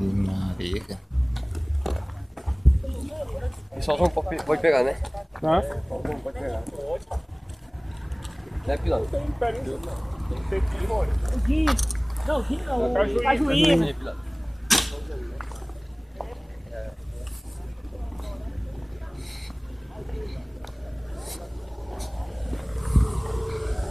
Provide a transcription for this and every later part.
Maria. E só um pode, pode pegar, né? Hã? Pode pegar. Né, piloto? Não, Gui não. Cajuí. Aí, piloto.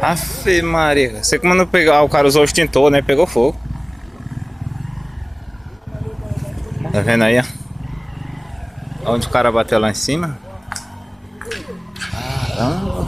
Afe Maria. Você como não pegar, ah, o cara usou o extintor, né? Pegou fogo. Tá vendo aí, ó? Onde o cara bateu lá em cima? Caramba.